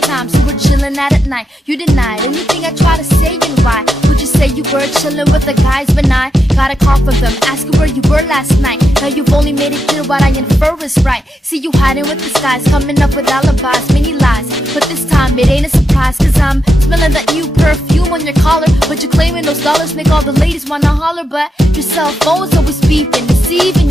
times you were chilling out at night. You denied anything I try to say and why. Would you say you were chilling with the guys when I got a call from them asking where you were last night? Now you've only made it clear what I infer is right. See you hiding with the guys, coming up with alibis, many lies. But this time it ain't a surprise, cause I'm smelling that new perfume on your collar. But you're claiming those dollars make all the ladies wanna holler. But your cell phone's always beeping, deceiving,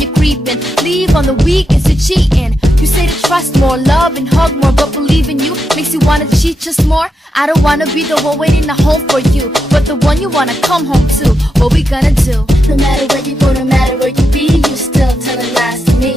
you're creeping. Leave on the weekends, you're cheating. You say to trust more, love and hug more, but believe in you makes you wanna cheat just more. I don't wanna be the one waiting at home for you, but the one you wanna come home to. What we gonna do? No matter where you go, no matter where you be, you still telling lies to me.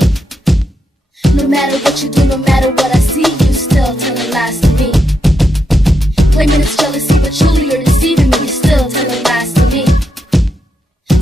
No matter what you do, no matter what I see, you still telling lies to me. Claiming it's jealousy, but truly you're deceiving me. You're still telling lies to me.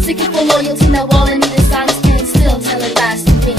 Seeking for loyalty, now all I need is honesty, and still telling lies to me.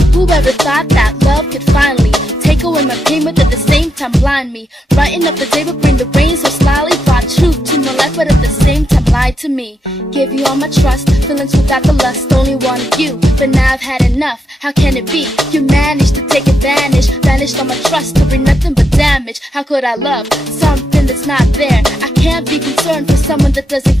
Whoever thought that love could finally take away my pain, but at the same time blind me? Brighten up the day, but bring the rain so slyly. Truth to my life, but at the same time lied to me. Give you all my trust, feelings without the lust, only wanted you. But now I've had enough, how can it be? You managed to take advantage, vanished all my trust to bring nothing but damage. How could I love something that's not there? I can't be concerned for someone that doesn't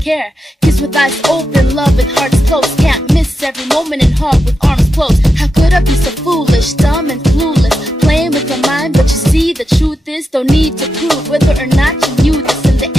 care. Kiss with eyes open, love with hearts closed. Can't miss every moment and hug with arms closed. How could I be so foolish, dumb and clueless? Playing with my mind, but you see the truth is don't need to prove whether or not you knew this. In the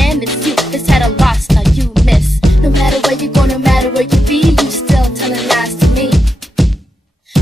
you miss. No matter where you go, no matter where you be, you still telling lies to me.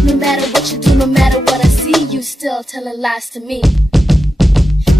No matter what you do, no matter what I see, you still telling lies to me.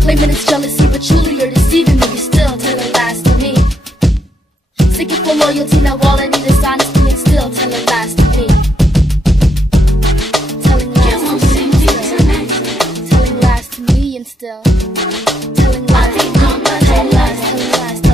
Claiming it's jealousy, but truly you're deceiving me, you still telling lies to me. Seeking for loyalty, now all I need is honesty, and still telling lies to me. Telling lies to me, still. telling lies to me, and still telling lies, telling lies, telling lies, telling lies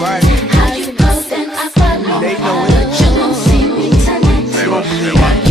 Right. They know it. Say what? Say what? So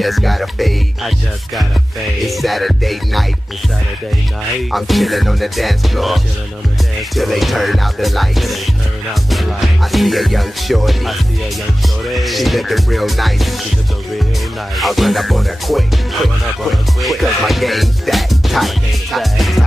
just got a fade. I just got a fade. It's Saturday night. It's Saturday night. I'm chilling on the dance floor chilling on the dance till floor. they turn out the Till lights. they turn out the I see a young shorty. I see a young shorty. She looking real nice. She looking real nice. I'll run up on her quick, quick, run up on quick, her quick. quick, cause my game's that Tight, tight.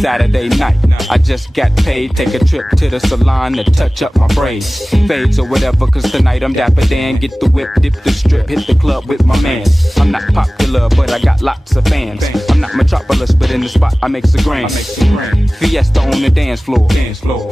Saturday night, I just got paid. Take a trip to the salon to touch up my braids. Fades or whatever, cause tonight I'm Dapper Dan. Get the whip, dip the strip, hit the club with my man. I'm not popular, but I got lots of fans. I'm not Metropolis, but in the spot I make a grand. Fiesta on the dance floor.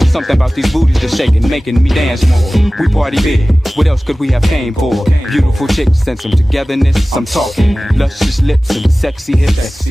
Something about these booties just shaking, making me dance more. We party big, what else could we have came for? Beautiful chicks and some togetherness. I'm talking luscious lips and sexy hips.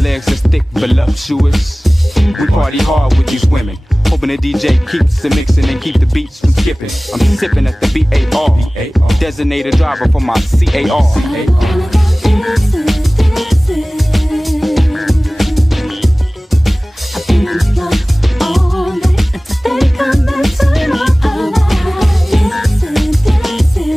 Legs that's thick, voluptuous. We party hard with these women. Hoping the DJ keeps the mixing and keep the beats from skipping. I'm sipping at the BAR. Designated driver for my CAR.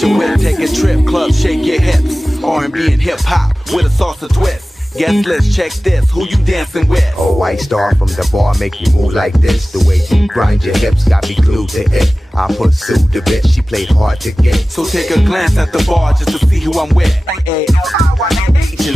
Yes, you will take a trip, club, shake your hips. R&B and hip hop with a salsa twist. Guest list, check this. Who you dancing with? Oh, white star from the bar, make you move like this. The way you grind your hips got me glued to it. I put the to bit, she played hard to get. So take a glance at the bar just to see who I'm with. And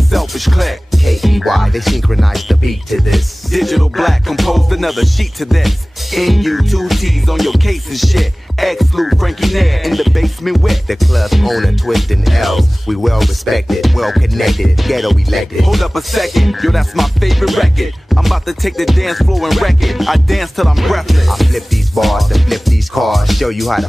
Selfish Click. K-E-Y, they synchronize the beat to this. Digital Black composed another sheet to this. NU two T's on your case and shit. X Lou Frankie Nair in the basement with the club owner twisting L's. We well respected, well connected, ghetto elected. Hold up a second, yo, that's my favorite record. I'm about to take the dance floor and wreck it. I dance till I'm breathless. I flip these bars and flip these cars. Show you how to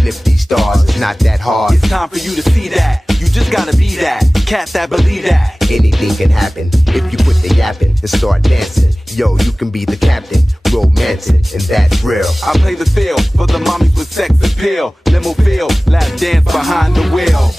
flip these stars. It's not that hard. It's time for you to see that. You just gotta be that. Cat that believe that. Anything can happen if you quit the yapping and start dancing. Yo, you can be the captain, romancing, and that's real. I play the field for the mommies with sex appeal. Limo feel, lap dance behind the wheel.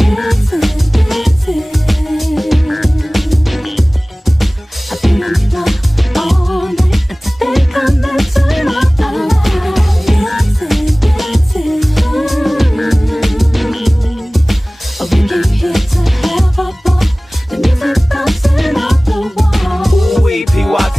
Ooh,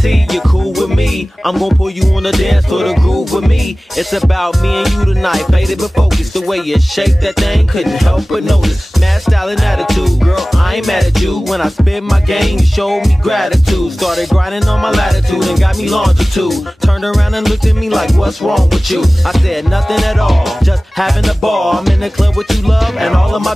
PYT, you cool with me. I'm gonna pull you on the dance floor to groove with me. It's about me and you tonight. Faded but focused. The way you shake that thing, couldn't help but notice. Mad style and attitude, girl. I ain't mad at you. When I spit my game, you showed me gratitude. Started grinding on my latitude and got me longitude. Turned around and looked at me like, what's wrong with you? I said nothing at all, just having a ball. I'm in the club with you, love, and all of my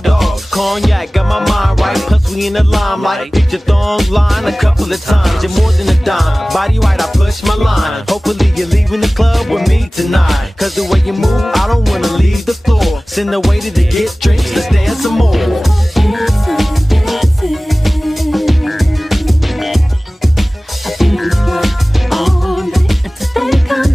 dogs. Cognac got my mind right, plus we in the limelight. Your thongs line a couple of times. You're more than a dime. Body right, I push my line. Hopefully you're leaving the club with me tonight. Cause the way you move, I don't wanna leave the floor. Send the waiter to get drinks, let's dance some more.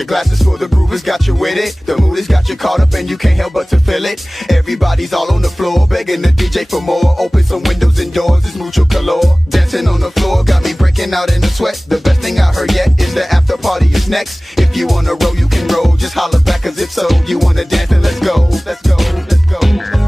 Your glasses full, the groove has got you with it. The mood has got you caught up and you can't help but to feel it. Everybody's all on the floor, begging the DJ for more. Open some windows and doors, it's mucho calor. Dancing on the floor, got me breaking out in a sweat. The best thing I heard yet is the after party is next. If you wanna roll, you can roll. Just holler back, cause if so, you wanna dance, then let's go. Let's go, let's go,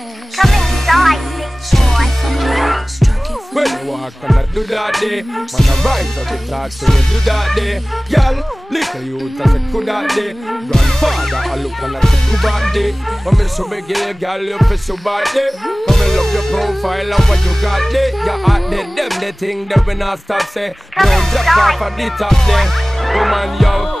your body. Come and love your profile and what you got there. You hot there, them the thing that when not stop say. Don't drop off at the top there. Woman, yo.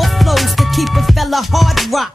Hardcore flows to keep a fella hard rock.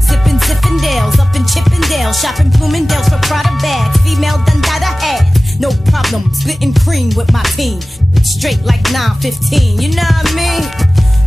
Sippin' Zippendales up in Chippendale. Shopping Bloomingdale's for Prada bags. Female Don Dada ass. No problem. Splitting cream with my team. Straight like 915. You know what I mean?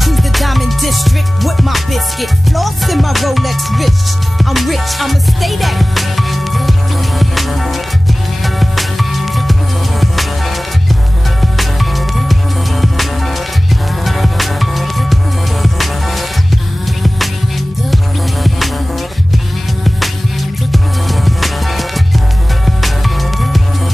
Cruise the Diamond District with my biscuit. Floss in my Rolex rich. I'm rich. I'ma stay that.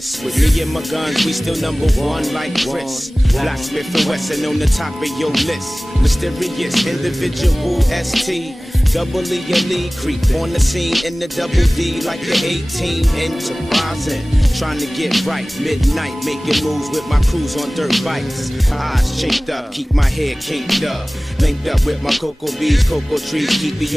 With me and my guns, we still number one like Chris. Blacksmith and Wesson on the top of your list. Mysterious individual ST. Double E elite creep on the scene in the double D like the 18 enterprising. Trying to get right, midnight making moves with my crews on dirt bikes. Eyes shaped up, keep my head kinked up. Linked up with my cocoa bees, cocoa trees, keep me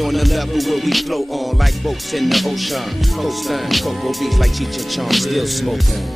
on the level where we float on like boats in the ocean. Coastin', cocoa bees like Cheech and Chong, still smoking.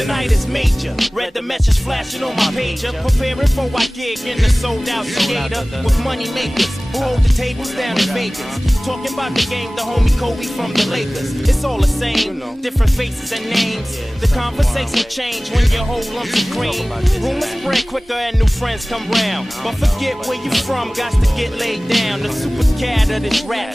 The night is Read the message flashing on my pager. Preparing for our gig in the sold out skater with money makers who hold the tables down in Vegas. Talking about the game, the homie Kobe from the Lakers. It's all the same, different faces and names. The conversation change when you hold lumps of cream. Rumors spread quicker and new friends come round. But forget where you from, got to get laid down. The super cat of this rap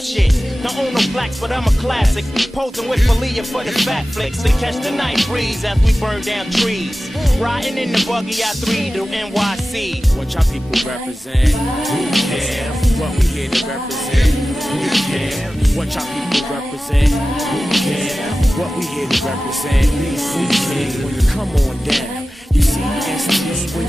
shit. Don't own no blacks, but I'm a classic. Posing with Falia for the fat flicks to catch the night breeze as we burn down trees. Riding in the buggy I 3 to NYC. What y'all people represent? Who cares? What we here to represent? Who cares? What y'all people represent? Who cares? What we here to represent? BC King, when you come on down. You see ST when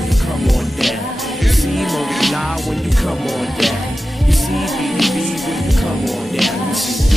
you come on down. You see Mola when you come on down. You see BDB when you come on down. You see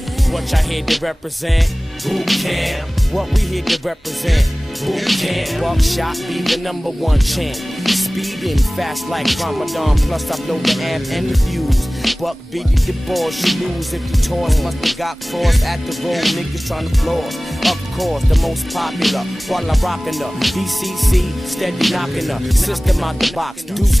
What y'all here to represent? Boot camp. What we here to represent? Boot camp. Buckshot be the number one champ. Speeding fast like Ramadan. Plus I blow the amp and the views. Buck Biggie the boss, you lose if you toss. Must have got crossed at the road, niggas trying to floss. Of course, the most popular while I'm rocking her. BCC, steady knocking her. System out the box, deuce,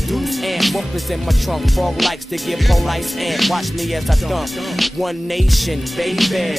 deuce, and whoopers in my trunk. Frog likes to get police and watch me as I dump. One nation, baby.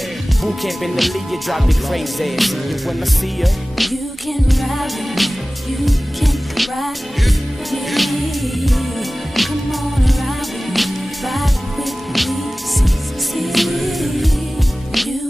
Camp in the league, you drive me crazy. See you when I see ya. You can ride with me. You can ride with me.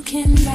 See.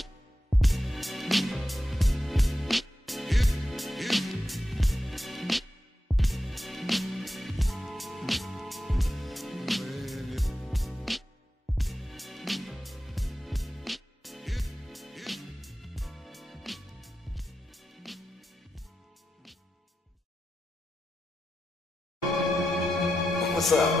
What's?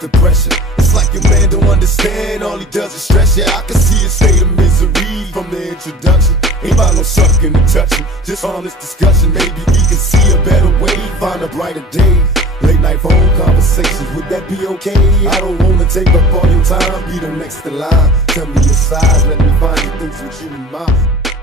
Depression. the. It's like your man don't understand, all he does is stress you. I can see a state of misery from the introduction. Ain't about no sucking and touching, just honest discussion. Maybe we can see a better way, find a brighter day. Late night phone conversations, would that be okay? I don't wanna take up all your time, be the next in line. Tell me your size, let me find the things with you in mind.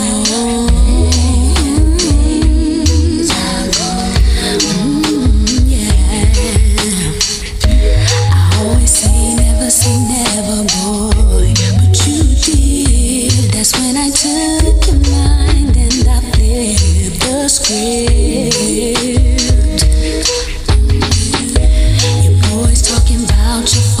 bountiful.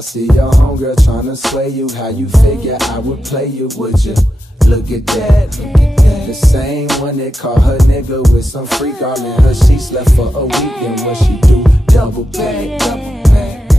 See your homegirl tryna sway you. How you figure I would play you? Would you? Look at that. The same one that caught her nigga with some freak all in her sheets. Left for a week, and what she do? Double back, double back.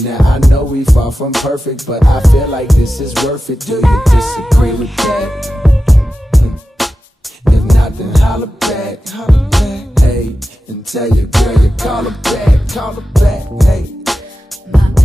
Now I know we far from perfect, but I feel like this is worth it. Do you disagree with that? Hmm. If not, then holler back, holler back. Hey, and tell your girl you call her back, call her back. Hey.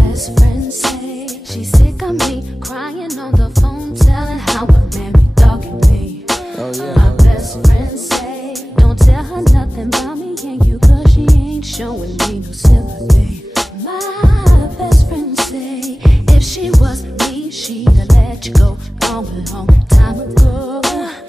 My best friend say she's sick of me crying on the phone, telling how a man be dogging me. Oh yeah. My best friend say don't tell her nothing about me and you, cause she ain't showing me no sympathy. My best friend say if she was me, she'd have let you go long, long time ago.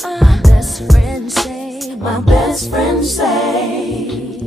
My best friend say, my best friend say,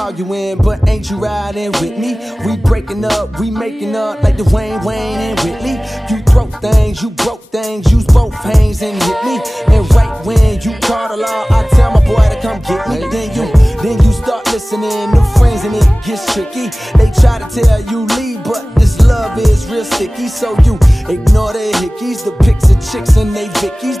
arguing, but ain't you riding with me? We breaking up, we making up like Dwayne Wayne and Whitley. You throw things, you broke things, use both hands and hit me. And right when you call the law, I tell my boy to come get me. Then you, then you start listening to friends and it gets tricky. They try to tell you leave, but this love is real sticky. So you ignore the hickeys, the pics of chicks and they vickies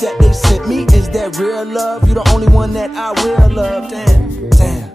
that they sent me. Is that real love? You the only one that I will love. Damn, damn.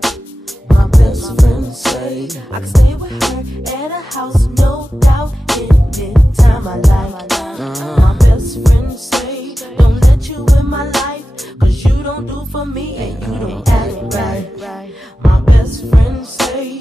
My best friend say I can stay with her at a house, no doubt, any time I like. Uh-huh. My best friend say, don't let you in my life, cause you don't do for me and you don't uh-huh. act right. My best friend say,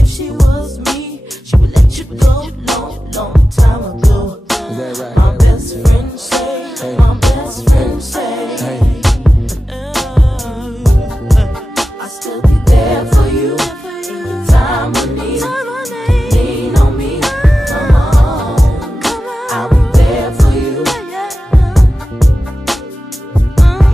if she was me, she would let you go long, long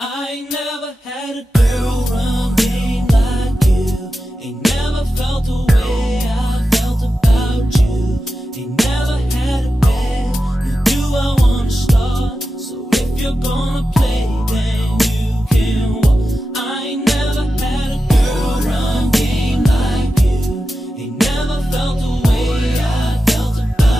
I never had a girl around me like you. Ain't never felt the way I felt about you. Ain't never had a bed. You do I wanna start. So if you're gonna play.